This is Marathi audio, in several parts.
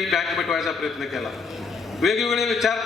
बँक मिटवायचा प्रयत्न केला. वेगवेगळे विचार.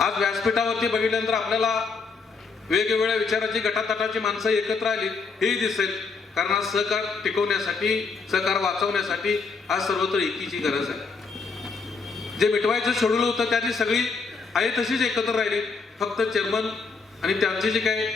आज व्यासपीठावरती बघितल्यानंतर आपल्याला वेगवेगळ्या विचाराची गटातटाची माणसं एकत्र आली हेही दिसेल. कारण आज सहकार टिकवण्यासाठी सहकार वाचवण्यासाठी आज सर्वत्र एकीची गरज आहे. जे मिटवायचं सोडलं होतं त्याची सगळी आहे तशीच एकत्र राहिली. फक्त चेअरमन आणि त्यांची जी काही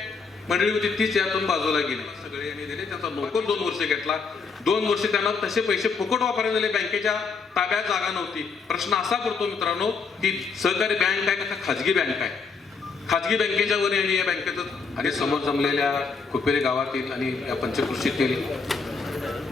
मंडळी होती तीच यातून बाजूला गेली. सगळे यांनी दिले. त्याचा नोकर दोन वर्ष घेतला. दोन वर्ष त्यांना तसे पैसे फुकट वापरायला दिले बँकेच्या ताब्यात जागा नव्हती. प्रश्न असा पडतो मित्रांनो की सहकारी बँक आहे का खाजगी बँक आहे? खाजगी बँकेच्या वर यांनी या बँकेचं आणि समोर जमलेल्या खुपेरे गावातील आणि या पंचकृषीतील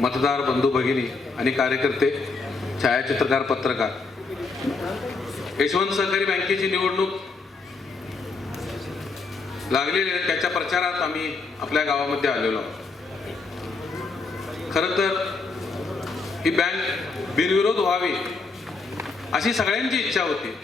मतदार बंधू भगिनी आणि कार्यकर्ते छायाचित्रकार पत्रकार. यशवंत सहकारी बँकेची निवडणूक लागलेले त्याच्या प्रचारात आम्ही आपल्या गावामध्ये आलेलो आहोत. खरं तर ही बँक बिनविरोध व्हावी अशी सगळ्यांची इच्छा होती.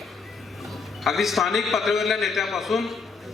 अगदी स्थानिक पातळीवरल्या नेत्यापासून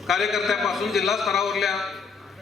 कार्यकर्त्यापासून जिल्हा स्तरावरल्या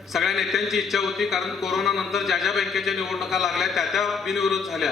सगळ्या नेत्यांची इच्छा होती. कारण कोरोना नंतर ज्या ज्या बँकेच्या निवडणुका लागल्या त्या त्या बिनविरोध झाल्या.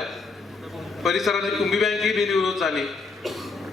परिसरातील कुंभी बँक ही बिनविरोध झाली.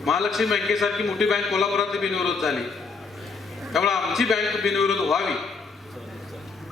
महालक्ष्मी बँकेसारखी मोठी बँक कोल्हापुरात बिनविरोध झाली. त्यामुळे आमची बँक बिनविरोध व्हावी.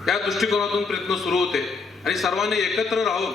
या दृष्टिकोनातून प्रयत्न सुरू होते. आणि सर्वांनी एकत्र राहून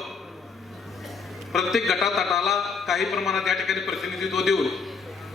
प्रत्येक गटातटाला काही प्रमाणात या ठिकाणी प्रतिनिधित्व देऊन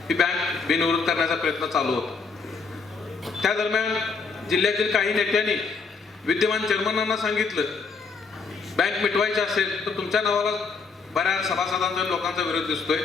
ही बँक बिनविरोध करण्याचा प्रयत्न चालू होता. त्या दरम्यान जिल्ह्यातील काही नेत्यांनी विद्यमान चेअरमनांना सांगितलं बँक मिटवायची असेल तर तुमच्या नावाला बऱ्याच सभासदांचा लोकांचा विरोध दिसतोय.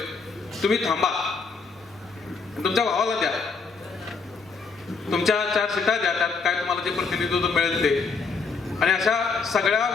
तुम्ही थांबा. तुमच्या भावाला द्या. तुमच्या चार सीटा द्या त्यात काय तुम्हाला जे प्रतिनिधित्व मिळेल ते. आणि अशा सगळ्या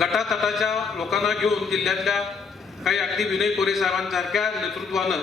गटातटाच्या लोकांना घेऊन जिल्ह्यातल्या काही अगदी विनय कोरे साहेबांसारख्या नेतृत्वानं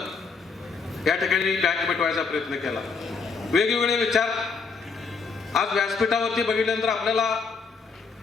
या ठिकाणी बँक मिटवायचा प्रयत्न केला. वेगवेगळे विचार आज व्यासपीठावरती बघितल्यानंतर आपल्याला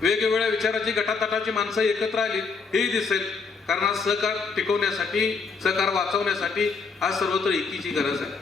वेगवेगळ्या विचाराची गटातटाची माणसं एकत्र आली हेही दिसेल. कारण आज सहकार टिकवण्यासाठी सहकार वाचवण्यासाठी आज सर्वत्र एकीची गरज आहे.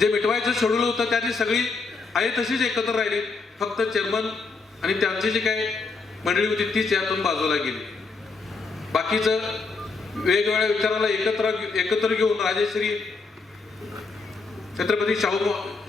जे मिटवायचं शेड्यूल होतं त्यातली सगळी आहे तशीच एकत्र राहिली. फक्त चेअरमन आणि त्यांची जी काही मंडळी होती तीच यातून बाजूला गेली. बाकीचं वेगवेगळ्या विचाराला एकत्र एकत्र घेऊन राजेश्री छत्रपती शाहू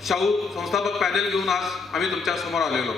शाहू संस्थापक पॅनल घेऊन आज आम्ही तुमच्यासमोर आलेलो.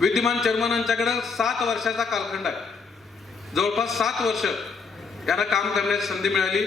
विद्यमान चेअरमनांच्याकडे सात वर्षाचा कालखंड आहे. जवळपास सात वर्ष यांना काम करण्याची संधी मिळाली.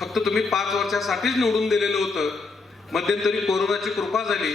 फक्त तुम्ही पाच वर्षासाठीच निवडून दिलेलं होतं. मध्यंतरी कोरोनाची कृपा झाली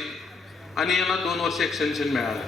आणि यांना दोन वर्ष एक्सटेन्शन मिळालं.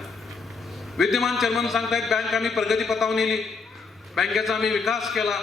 विद्यमान चेअरमन सांगतायत बँक आम्ही प्रगतीपथावर नेली बँकेचा आम्ही विकास केला.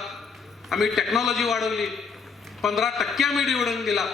आम्ही टेक्नॉलॉजी वाढवली. पंधरा टक्के आम्ही डिव्हिडंड दिला.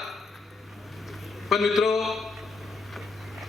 पण मित्र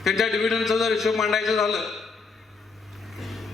त्यांच्या डिव्हिडंडचा जर हिशोब मांडायचं झालं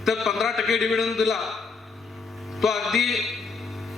तर पंधरा टक्के डिव्हिडंड दिला. तो अगदी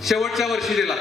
शेवटच्या वर्षी दिला.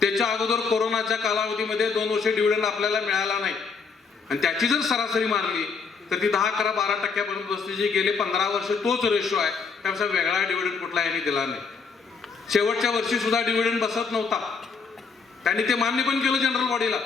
त्याच्या अगोदर कोरोनाच्या कालावधीमध्ये दोन वर्ष डिव्हिडंड आपल्याला मिळाला नाही. आणि त्याची जर सरासरी मारली तर ती दहा अकरा बारा टक्क्यापर्यंत बसली जी गेले पंधरा वर्ष तोच रेशो आहे. त्यापेक्षा वेगळा डिव्हिडंड कुठला यांनी दिला नाही. शेवटच्या वर्षी सुद्धा डिव्हिडंड बसत नव्हता. त्यांनी ते मान्य पण केलं जनरल बॉडीला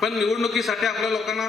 पण निवडणुकीसाठी आपल्या लोकांना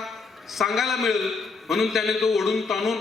सांगायला मिळेल म्हणून त्याने तो ओढून ताणून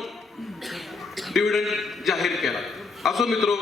डिव्हिडंड जाहीर केला. असो मित्रो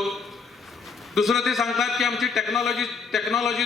दुसरं ते सांगतात की आमची टेक्नॉलॉजी टेक्नॉलॉजी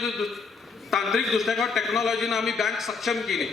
तांत्रिक दृष्ट्या किंवा टेक्नॉलॉजीनं आम्ही बँक सक्षम केली.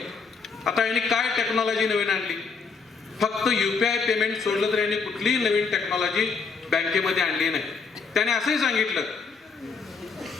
आता यांनी काय टेक्नॉलॉजी नवीन आणली? फक्त युपीआय पेमेंट सोडलं तर यांनी कुठलीही नवीन टेक्नॉलॉजी बँकेमध्ये आणली नाही. त्याने असंही सांगितलं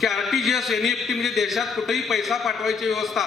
की R T G S N F T म्हणजे देशात कुठेही पैसा पाठवायची व्यवस्था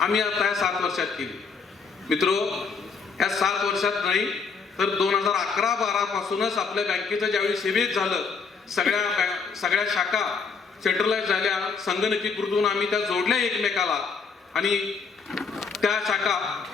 आम्ही आता या सात वर्षात केली. मित्रो या सात वर्षात नाही तर दोन हजार अकरा बारा पासूनच आपल्या बँकेचं ज्यावेळी सेवेत झालं सगळ्या सगळ्या शाखा सेंट्रलाइज झाल्या. संगणकीकृतून आम्ही त्या जोडल्या एकमेकाला. आणि त्या शाखा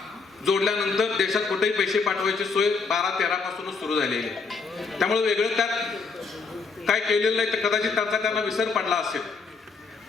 जोडल्यानंतर देशात कुठेही पैसे पाठवायची सोय बारा तेरापासूनच सुरू झालेली आहे. त्यामुळे वेगळं त्यात काय केलेलं नाही तर कदाचित त्यांचा त्यांना विसर पडला असेल.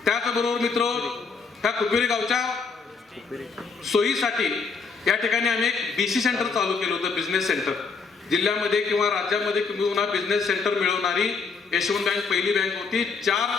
त्याचबरोबर मित्र ह्या कुपेरी गावच्या सोयीसाठी या ठिकाणी आम्ही एक बी सी सेंटर चालू केलं होतं बिझनेस सेंटर जिल्ह्यामध्ये किंवा राज्यामध्ये किंवा बिझनेस सेंटर मिळवणारी यशवंत बँक पहिली बँक होती. चार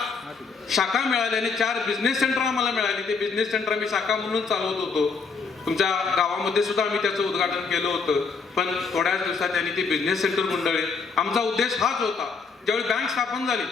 शाखा मिळाल्याने चार बिझनेस सेंटर आम्हाला मिळाली. ते बिझनेस सेंटर आम्ही शाखा म्हणून चालवत होतो. तुमच्या गावामध्ये सुद्धा आम्ही त्याचं उद्घाटन केलं होतं. पण थोड्याच दिवसात त्यांनी ते बिझनेस सेंटर गुंडळले आमचा उद्देश हाच होता. ज्यावेळी बँक स्थापन झाली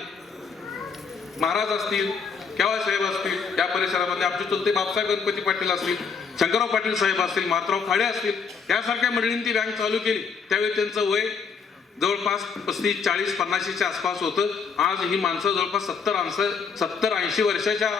महाराज असतील केव्हा साहेब असतील या परिसरामध्ये आमचे चुलते बापसाहेब गणपती पाटील असतील शंकरराव पाटील साहेब असतील मातराव खाडे असतील यासारख्या मंडळींनी ती बँक चालू केली. त्यावेळी त्यांचं वय जवळपास पस्तीस चाळीस पन्नाशीच्या आसपास होतं. आज ही माणसं जवळपास सत्तर ऐंशी सत्तर ऐंशी वर्षाच्या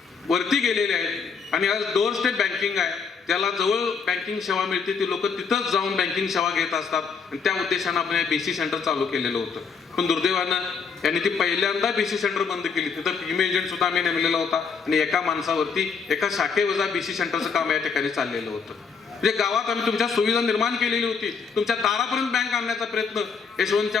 वरती गेलेले आहेत. आणि आज डोअर स्टेप बँकिंग आहे. ज्याला जवळ बँकिंग सेवा मिळते ती लोक तिथंच जाऊन बँकिंग सेवा घेत असतात. आणि त्या उद्देशानं आपण बीसी सेंटर चालू केलेलं होतं. पण दुर्दैवानं यांनी ती पहिल्यांदा बीसी सेंटर बंद केली. तिथं फीम एजंट सुद्धा आम्ही नेमलेला होता. आणि एका माणसावरती एका शाखेवजा बीसी सेंटरचं काम या ठिकाणी चाललेलं होतं. म्हणजे गावात आम्ही तुमच्या सुविधा निर्माण केलेली होती. तुमच्या दारापर्यंत बँक आणण्याचा प्रयत्न यशवंतच्या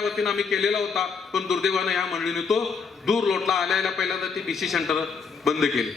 वतीनं आम्ही केलेला होता. पण दुर्दैवानं या मंडळीने तो दूर लोटला. आल्याला पहिल्यांदा ती बीसी सेंटर बंद केली.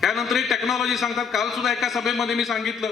त्यानंतर ही टेक्नॉलॉजी सांगतात काल सुद्धा एका सभेमध्ये मी सांगितलं.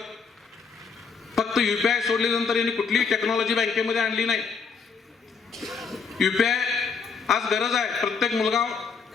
फक्त युपीआय सोडल्यानंतर यांनी कुठलीही टेक्नॉलॉजी बँकेमध्ये आणली नाही. युपीआय आज गरज आहे. प्रत्येक मुलगा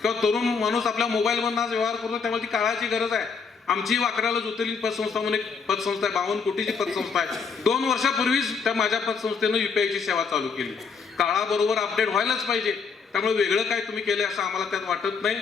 किंवा तरुण माणूस आपल्या मोबाईलमधून आज व्यवहार करतो त्यामुळे ती काळाची गरज आहे. आमची वाकड्याला ज्योतिर्लिंग पतसंस्था म्हणून एक पतसंस्था आहे बावन्न कोटीची पतसंस्था आहे. दोन वर्षापूर्वीच त्या माझ्या पतसंस्थेनं युपीआयची सेवा चालू केली. काळाबरोबर अपडेट व्हायलाच पाहिजे. त्यामुळे वेगळं काय तुम्ही केलं असं आम्हाला त्यात वाटत नाही.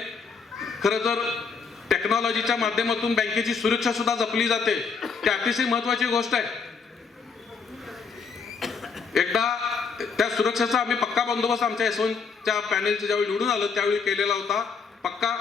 खरं तर टेक्नॉलॉजीच्या माध्यमातून बँकेची सुरक्षा सुद्धा जपली जाते. ती अतिशय महत्वाची गोष्ट आहे. एकदा त्या सुरक्षेचा आम्ही पक्का बंदोबस्त आमच्या यशवंतच्या पॅनेलचं ज्यावेळी निवडून आलं त्यावेळी केलेला होता. पक्का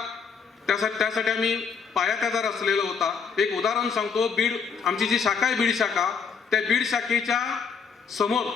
त्यासाठी त्यासाठी आम्ही पाया असलेला होता. एक उदाहरण सांगतो. बीड आमची जी शाखा आहे बीड शाखा त्या बीड शाखेच्या समोर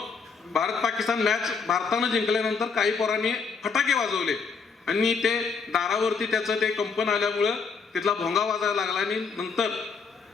भारत पाकिस्तान मॅच भारतानं जिंकल्यानंतर काही पोरांनी फटाके वाजवले. आणि ते दारावरती त्याचं ते कंपन आल्यामुळं तिथला भोंगा वाजायला लागला आणि नंतर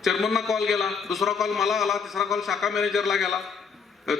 चेअरमनना कॉल. गेला दुसरा कॉल मला आला तिसरा कॉल शाखा मॅनेजरला गेला.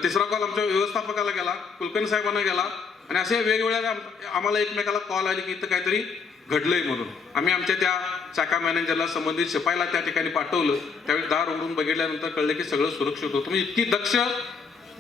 तिसरा कॉल आमच्या व्यवस्थापकाला गेला कुलकर्णी साहेबांना गेला. आणि असे वेगवेगळ्या आम्हाला एकमेकाला कॉल आले की इथं काहीतरी घडलंय म्हणून. आम्ही आमच्या त्या शाखा मॅनेजरला संबंधित शिपायला त्या ठिकाणी पाठवलं. त्यावेळी दार उघडून बघितल्यानंतर कळलं की सगळं सुरक्षित होतं. म्हणजे इतकी दक्ष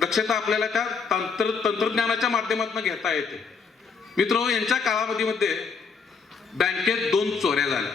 दक्षता आपल्याला त्या तंत्र तंत्रज्ञानाच्या माध्यमातून घेता येते. मित्र यांच्या कालावधीमध्ये बँकेत दोन चोऱ्या झाल्या.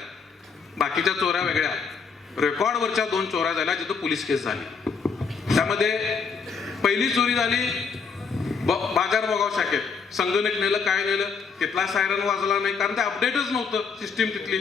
बाकीच्या चोऱ्या वेगळ्या. रेकॉर्डवरच्या दोन चोऱ्या झाल्या जिथं पोलीस केस झाली. त्यामध्ये पहिली चोरी झाली बाजार बघाव शाखेत. संगणक नेलं काय नेलं तिथला सायरन वाजला नाही कारण ते अपडेटच नव्हतं सिस्टीम तिथली.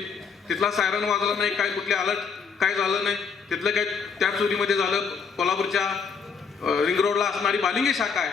तिथला सायरन वाजला नाही काय कुठले अलर्ट काय झालं नाही. तिथलं काय त्या चोरीमध्ये झालं. कोल्हापूरच्या रिंग रोडला असणारी बालिंगे शाखा आहे.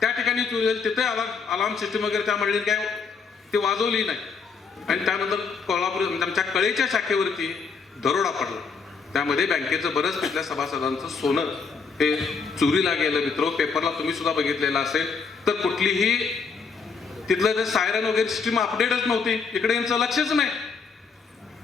त्या ठिकाणी चोरी झाली. तिथे अलार्म अलार्म सिस्टीम वगैरे त्या मंडळीने काय ते वाजवली नाही. आणि त्यानंतर कोल्हापूर म्हणजे आमच्या कळेच्या शाखेवरती दरोडा पडला. त्यामध्ये बँकेचं बरंच तिथल्या सभासदांचं सोनं हे चोरीला गेलं मित्र. पेपरला तुम्ही सुद्धा बघितलेलं असेल. तर कुठलीही तिथलं ते सायरन वगैरे सिस्टीम अपडेटच नव्हती. इकडे यांचं लक्षच नाही.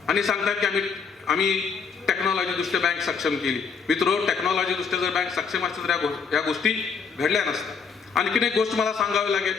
आणि सांगतात की आम्ही आम्ही टेक्नॉलॉजी दृष्ट्या बँक सक्षम केली. मित्र टेक्नॉलॉजी दृष्ट्या जर बँक सक्षम असते तर या गो- या गोष्टी घडल्या नसतात. आणखीन एक गोष्ट मला सांगावी लागेल.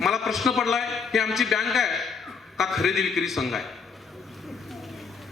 मला प्रश्न पडलाय की आमची बँक आहे का खरेदी विक्री संघ आहे?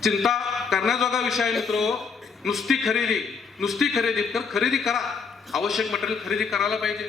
चिंता करण्याजोगा विषय आहे मित्र. नुसती खरेदी नुसती खरेदी तर खरेदी करा. आवश्यक मटेरियल खरेदी करायला पाहिजे.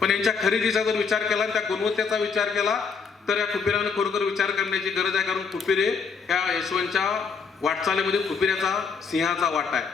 पण यांच्या खरेदीचा जर विचार केला त्या गुणवत्तेचा विचार केला तर या खुपिऱ्याने खरोखर विचार करण्याची गरज आहे. कारण खुपिरे ह्या यशवंतच्या वाटचालीमध्ये खुपिऱ्याचा सिंहाचा वाटा आहे.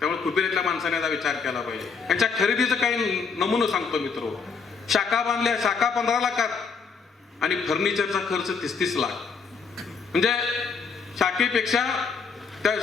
त्यामुळे खुपिऱ्यातल्या माणसाने याचा विचार केला पाहिजे. यांच्या खरेदीचं काही नमुनं सांगतो मित्र. शाखा बांधल्या शाखा पंधरा लाखात. आणि फर्निचरचा खर्च तीस तीस लाख. म्हणजे शाखेपेक्षा त्या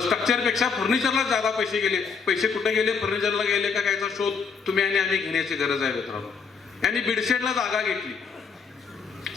स्ट्रक्चरपेक्षा फर्निचरला जादा पैसे गेले. पैसे कुठे गेले? फर्निचरला गेले का कायचा शोध? तुम्ही आणि आम्ही घेण्याची गरज आहे मित्रांनो. यांनी बिडशेडला जागा घेतली.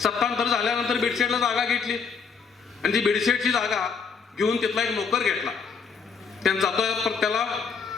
सत्तांतर झाल्यानंतर बिडशेडला जागा घेतली. आणि ती बिडशेडची जागा घेऊन तिथला एक नोकर घेतला. त्यांचा तो त्याला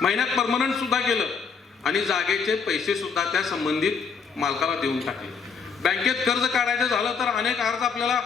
महिन्यात परमनंट सुद्धा केलं आणि जागेचे पैसे सुद्धा त्या संबंधित मालकाला देऊन टाकले. बँकेत कर्ज काढायचं झालं तर अनेक अर्ज आपल्याला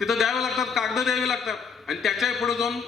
तिथं द्यावे लागतात कागद द्यावी लागतात. आणि त्याच्या पुढे जाऊन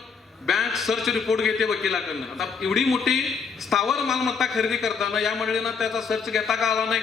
बँक सर्च रिपोर्ट घेते वकिलाकडनं. आता एवढी मोठी स्थावर मालमत्ता खरेदी करताना या मंडळीनं त्याचा सर्च घेता का आला नाही?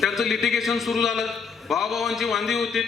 त्यांचं लिटिगेशन सुरू झालं. भावाभावांची वांदी होती.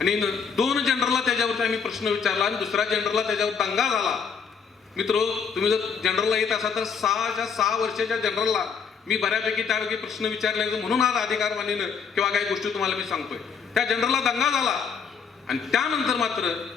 आणि न- दोन जनरलला त्याच्यावरती आम्ही प्रश्न विचारला आणि दुसऱ्या जनरलला त्याच्यावर दंगा झाला. मित्र तुम्ही जर जनरलला येत असाल तर सहाच्या सहा वर्षाच्या जनरलला मी बऱ्यापैकी त्यापैकी प्रश्न विचारले म्हणून आज अधिकारवाणीनं किंवा काही गोष्टी तुम्हाला मी सांगतोय. त्या जनरलला दंगा झाला. आणि त्यानंतर मात्र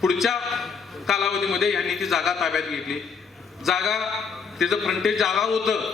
पुढच्या कालावधीमध्ये यांनी ती जागा ताब्यात घेतली. जागा त्याचं फ्रंटेज जागा होतं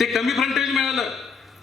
ते कमी फ्रंटेज मिळालं.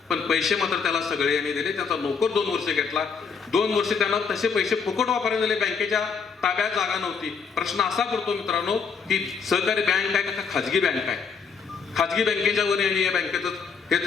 पण पैसे मात्र त्याला सगळे यांनी दिले. त्याचा नोकर दोन वर्ष घेतला. दोन वर्ष त्यांना तसे पैसे फुकट वापरायला दिले. बँकेच्या ताब्यात जागा नव्हती. प्रश्न असा पडतो मित्रांनो की सहकारी बँक आहे का खाजगी बँक आहे? खाजगी बँकेच्या वर यांनी या बँकेचं हे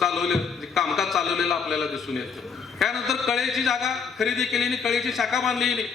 चालवलं कामकाज चालवलेलं आपल्याला दिसून येतं. त्यानंतर कळेची जागा खरेदी केली आणि कळेची शाखा बांधली नाही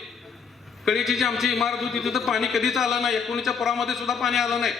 कळीची जी आमची इमारत होती तिथं पाणी कधीच आलं नाही. एकोणीच्या पुरामध्ये सुद्धा पाणी आलं नाही.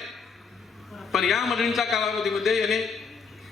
पण या मंडळींच्या कालावधीमध्ये याने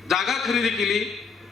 जागा खरेदी केली.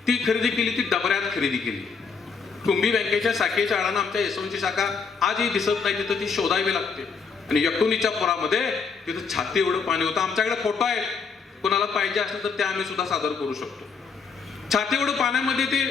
ती खरेदी केली ती डबऱ्यात खरेदी केली. कुंभी बँकेच्या शाखेच्या आडानं आमच्या यशवंतची शाखा आजही दिसत नाही. तिथं ती शोधावी लागते. आणि एकोणीच्या पुरामध्ये तिथं छाती एवढं पाणी होतं. आमच्याकडे फोटो आहे कोणाला पाहिजे असेल तर ते आम्ही सुद्धा सादर करू शकतो. छाती एवढं पाण्यामध्ये ते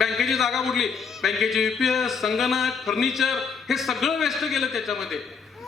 बँकेची जागा बुडली बँकेचे युपीएस संगणक फर्निचर हे सगळं वेस्ट गेलं त्याच्यामध्ये.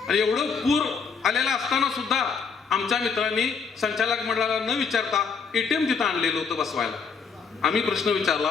आणि एवढं पूर आलेलं असताना सुद्धा आमच्या मित्रांनी संचालक मंडळाला न विचारता एटीएम तिथं आणलेलं होतं बसवायला. आम्ही प्रश्न विचारला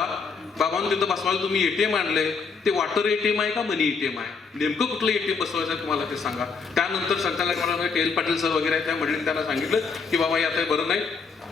बाबांनी तिथं बसवायला तुम्ही एटीएम आणले? ते वॉटर एटीएम आहे का मनी एटीएम आहे? नेमकं कुठलं एटीएम बसवायचं आहे तुम्हाला ते सांगा. त्यानंतर संचालक मंडळाने एल पाटील सर वगैरे त्या मंडळीने त्यांना सांगितलं की बाबा हे आता बरं नाही.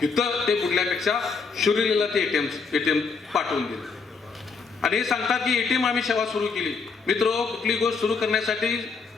इथं ते बुडल्यापेक्षा शुरिलीला ते एटीएम एटीएम पाठवून दिलं. आणि हे सांगतात की एटीएम आम्ही सेवा सुरू केली. मित्र कुठली गोष्ट सुरू करण्यासाठी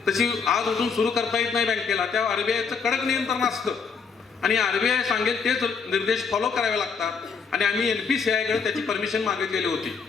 तशी आज उठून सुरू करता येत नाही बँकेला. त्या आरबीआयचं कडक नियंत्रण असतं. आणि आरबीआय सांगेल तेच निर्देश फॉलो करावे लागतात. आणि आम्ही एन पी सी आयकडे त्याची परमिशन मागितलेली होती.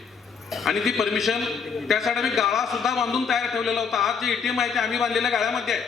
आणि ती परमिशन त्यासाठी आम्ही गाळा सुद्धा बांधून तयार ठेवलेला होता. आज जे एटीएम आहे ते आम्ही बांधलेल्या गाळ्यामध्ये आहे.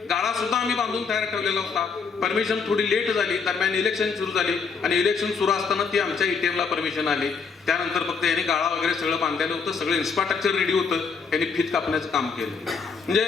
गाळा सुद्धा आम्ही बांधून तयार ठेवलेला होता. परमिशन थोडी लेट झाली दरम्यान इलेक्शन सुरू झाली आणि इलेक्शन सुरू असताना ती आमच्या एटीएमला ला परमिशन आली. त्यानंतर फक्त यांनी गाळा वगैरे सगळं बांधलेलं होतं सगळं इन्फ्रास्ट्रक्चर रेडी होतं यांनी फित कापण्याचं काम केलं. म्हणजे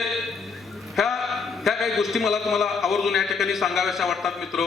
ह्या ह्या काही गोष्टी मला तुम्हाला आवर्जून या ठिकाणी सांगाव्याशा वाटतात मित्र.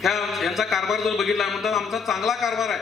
ह्या यांचा कारभार जर बघितला म्हणतात आमचा चांगला कारभार आहे.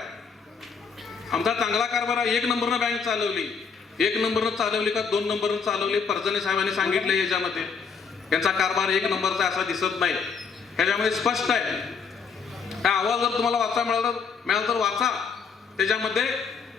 आमचा चांगला कारभार आहे. एक नंबरनं बँक चालवली. एक नंबरनं चालवली का दोन नंबरनं चालवली? परजणे साहेबांनी सांगितलं याच्यामध्ये. यांचा कारभार एक नंबरचा असा दिसत नाही. ह्याच्यामध्ये स्पष्ट आहे. हा अहवाल जर तुम्हाला वाचा मिळाला मिळाला तर वाचा. त्याच्यामध्ये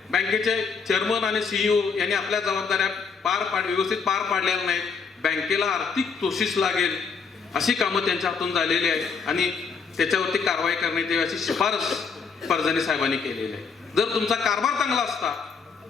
बँकेचे चेअरमन आणि सीईओ यांनी आपल्या जबाबदाऱ्या पार पाड व्यवस्थित पार पाडलेल्या नाहीत. बँकेला आर्थिक तोशीस लागेल. अशी कामं त्यांच्या हातून झालेली आहे आणि त्याच्यावरती कारवाई करण्यात यावी अशी शिफारस परजणे साहेबांनी केलेली आहे. जर तुमचा कारभार चांगला असता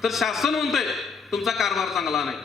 तर शासन म्हणतंय तुमचा कारभार चांगला नाही.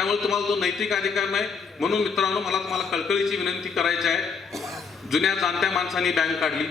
त्यामुळे तुम्हाला तो नैतिक अधिकार नाही. म्हणून मित्रांनो मला तुम्हाला कळकळीची विनंती करायची आहे. जुन्या जाणत्या माणसांनी बँक काढली.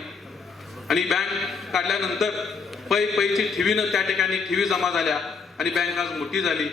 आणि बँक काढल्यानंतर पै पैची ठेवीनं त्या ठिकाणी ठेवी जमा झाल्या आणि बँक आज मोठी झाली.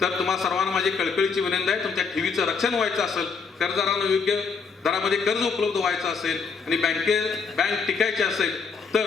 तर तुम्हा सर्वांना माझी कळकळीची विनंती आहे तुमच्या ठेवीचं रक्षण व्हायचं असेल कर्जदारांना योग्य दरामध्ये कर्ज उपलब्ध व्हायचं असेल आणि बँके बँक टिकायची असेल तर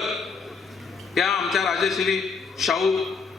या आमच्या राजेश्री शाहू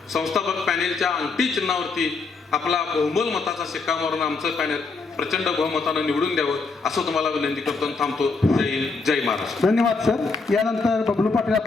संस्थापक पॅनेलच्या अंगठी चिन्हावरती आपला बहुमल मताचा शिक्का मारून आमचं पॅनेल प्रचंड बहुमतानं निवडून द्यावं असं तुम्हाला विनंती करतो थांबतो. जय जय महाराष्ट्र. धन्यवाद सर. यानंतर बबलू पाटील